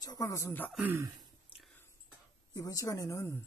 자, 반갑습니다. 이번 시간에는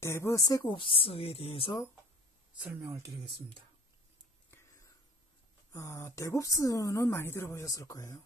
DevSecOps에 대해서 설명을 드리겠습니다. 아, DevOps는 많이 들어보셨을 거예요.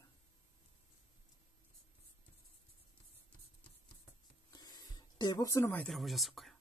DevOps는 많이 들어보셨을 거예요.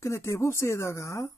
근데 DevOps에다가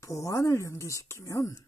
보안을 연계시키면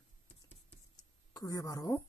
그게 바로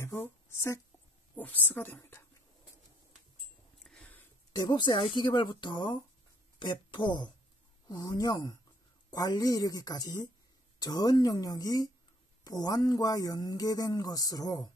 데브섹옵스가 됩니다. 데브옵스의 IT 개발부터 배포, 운영, 관리 이르기까지 전 영역이 보안과 연계된 것으로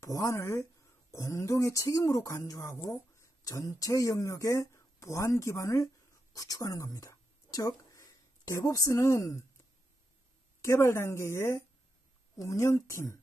보안을 공동의 책임으로 간주하고 전체 영역의 보안 기반을 구축하는 겁니다. 즉, DevOps는 개발 단계의 운영팀,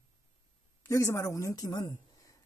여기서 말하는 운영팀은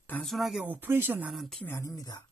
단순하게 operation 하는 팀이 아닙니다.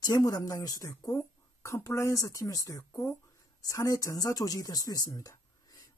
재무 담당일 수도 있고, compliance 팀일 수도 있고, 사내 전사 조직이 될 수도 있습니다.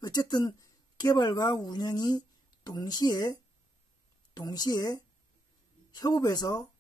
어쨌든 개발과 운영이 동시에 동시에 협업해서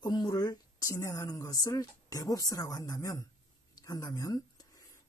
업무를 진행하는 것을 DevOps라고 한다면 한다면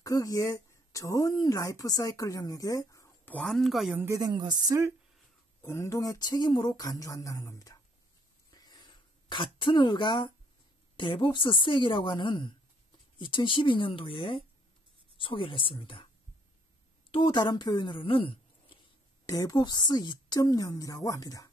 거기에 전 라이프 사이클 영역에 보안과 연계된 것을 공동의 책임으로 간주한다는 겁니다. Gartner가 DevOpsSec이라고 하는 2012년도에 소개를 했습니다. 또 다른 표현으로는 DevOps 2.0이라고 합니다.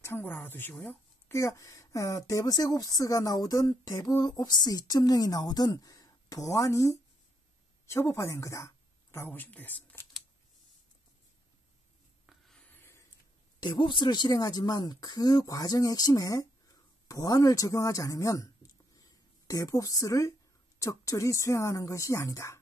참고로 알아두시고요. 그러니까 어, DevSecOps가 나오든 DevOps 2.0이 나오든 보안이 협업화된 거다라고 보시면 되겠습니다. DevOps를 실행하지만 그 과정의 핵심에 보안을 적용하지 않으면 DevOps를 적절히 수행하는 것이 아니다.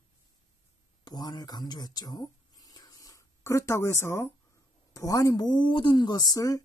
보안을 강조했죠. 그렇다고 해서 보안이 모든 것을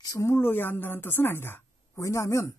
주물러야 한다는 뜻은 아니다. 왜냐하면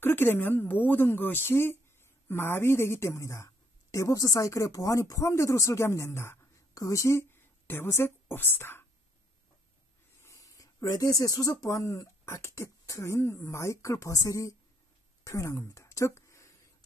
그렇게 되면 모든 것이 마비되기 때문이다. DevOps 사이클에 보안이 포함되도록 설계하면 된다. 그것이 DevSecOps다. Red Hat의 수석 보안 아키텍트인 마이클 버셀이 표현한 겁니다. 즉,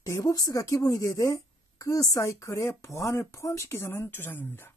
DevOps가 기본이 되되 그 사이클에 보안을 포함시키자는 주장입니다.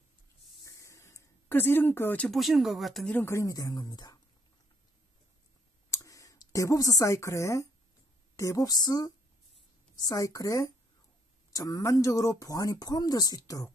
그래서 이런 거, 지금 보시는 것 같은 이런 그림이 되는 겁니다. DevOps 사이클에, DevOps 사이클에 전반적으로 보안이 포함될 수 있도록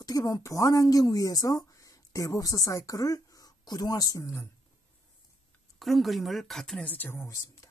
어떻게 보면 보안 환경 위에서 DevOps 사이클을 구동할 수 있는 그런 그림을 Gartner에서 제공하고 있습니다.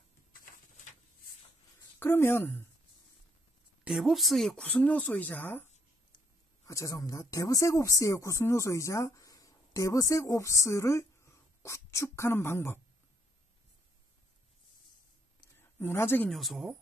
그러면 데브옵스의 구성 요소이자 아, 죄송합니다. 데브섹옵스의 구성 요소이자 데브섹옵스를 구축하는 방법 문화적인 요소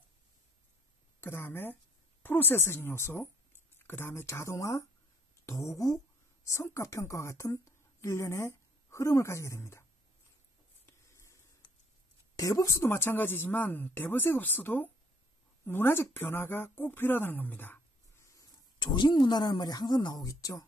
그 다음에 프로세스적인 요소 그 다음에 자동화 도구 성과평가 같은 일련의 흐름을 가지게 됩니다. 데브옵스도 마찬가지지만 데브섹옵스도 문화적 변화가 꼭 필요하다는 겁니다. 조직 문화라는 말이 항상 나오겠죠.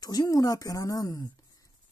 조직 문화 변화는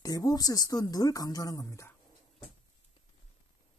데브옵스에서도 늘 강조하는 겁니다.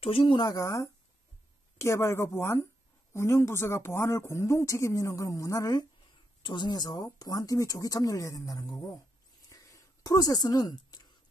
조직 문화가 개발과 보안, 운영부서가 보안을 공동 책임지는 그런 문화를 조성해서 보안팀이 조기 참여를 해야 된다는 거고 프로세스는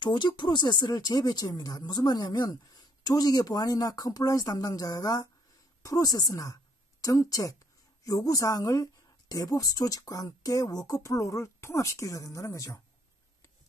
조직 프로세스를 재배치입니다. 무슨 말이냐면 조직의 보안이나 compliance 담당자가 프로세스나 정책, 요구사항을 DevOps 조직과 함께 workflow를 통합시켜줘야 된다는 거죠.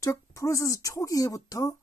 즉, 프로세스 초기에부터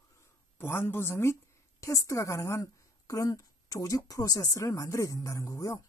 보안 분석 및 테스트가 가능한 그런 조직 프로세스를 만들어야 된다는 거고요.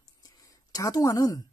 자동화는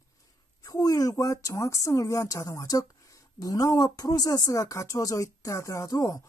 효율과 정확성을 위한 자동화, 즉, 문화와 프로세스가 갖추어져 있다 하더라도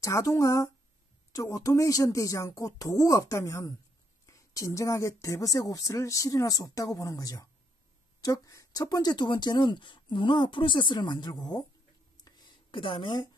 자동화, 즉, 오토메이션 되지 않고 도구가 없다면 진정하게 DevSecOps를 실현할 수 없다고 보는 거죠. 즉, 첫 번째, 두 번째는 문화 프로세스를 만들고, 그 다음에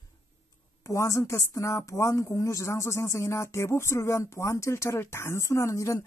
보안성 테스트나 보안 공유 저장소 생성이나 DevOps를 위한 보안 절차를 단순화하는 이런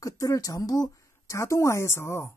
것들을 전부 자동화해서,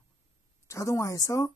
자동화해서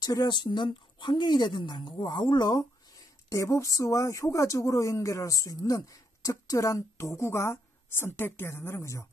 처리할 수 있는 환경이 돼야 된다는 거고, 아울러 DevOps와 효과적으로 연결할 수 있는 적절한 도구가 선택되어야 된다는 거죠.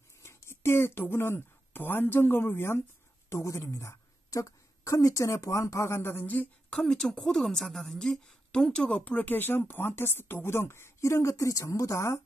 이때 도구는 보안 점검을 위한 도구들입니다. 즉 commit 전에 보안 파악한다든지 commit 전 코드 검사한다든지 동적 어플리케이션 보안 테스트 도구 등 이런 것들이 전부 다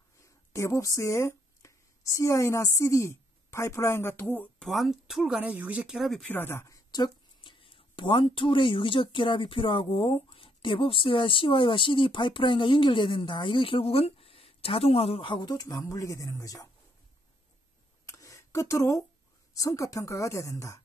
DevOps의 CI나 CD 파이프라인과 도, 보안 tool 간의 유기적 결합이 필요하다. 즉 보안 tool의 유기적 결합이 필요하고 DevOps와 CI와 CD 파이프라인과 연결돼야 된다. 이게 결국은 자동화하고도 좀 맞물리게 되는 거죠. 끝으로 성과평가가 돼야 된다.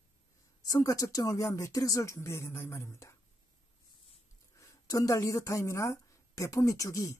성과 측정을 위한 metrics를 준비해야 된다. 이 말입니다. 전달 lead time이나 배포 및 주기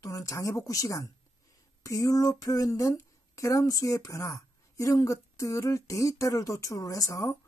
또는 장애 복구 시간, 비율로 표현된 계람수의 변화 이런 것들을 데이터를 도출을 해서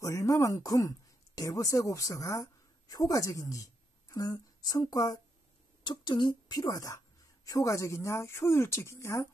얼마만큼 대부세곱서가 효과적인지 하는 성과 측정이 필요하다. 효과적이냐, 효율적이냐,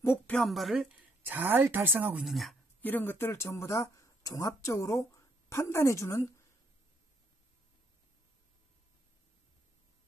목표한 바를 잘 달성하고 있느냐 이런 것들을 전부 다 종합적으로 판단해주는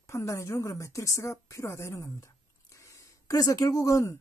판단해주는 그런 매트릭스가 필요하다 이런 겁니다. 그래서 결국은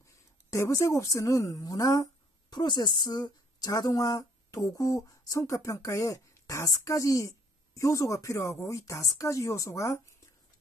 데브세곱스는 문화, 프로세스, 자동화, 도구, 성과평가에 다섯 가지 요소가 필요하고 이 다섯 가지 요소가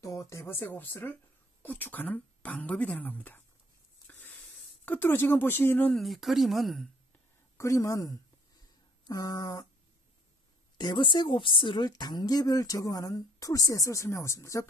또 데브세곱스를 구축하는 방법이 되는 겁니다. 끝으로 지금 보시는 이 그림은 그림은 어, DevSecOps를 단계별 적용하는 toolset을 설명하고 있습니다. 즉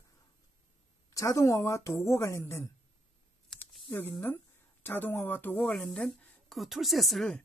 자동화와 도구 관련된 여기 있는 자동화와 도구 관련된 그 toolset을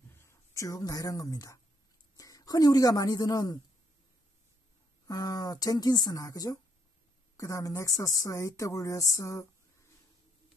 쭉 나열한 겁니다. 흔히 우리가 많이 드는 어, Jenkins나 그죠? 그 다음에 Nexus, AWS,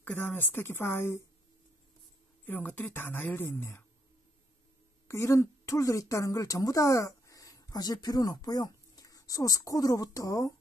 그 다음에 Stackify 이런 것들이 다 나열되어 있네요. 그 이런 tool들이 있다는 걸 전부 다 아실 필요는 없고요. source code로부터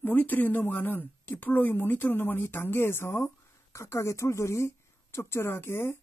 모니터링 넘어가는 deploy 모니터링 넘어가는 이 단계에서 각각의 tool들이 적절하게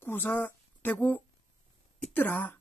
구사되고 있더라.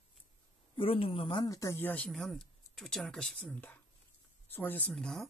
이런 정도만 일단 이해하시면 좋지 않을까 싶습니다. 수고하셨습니다.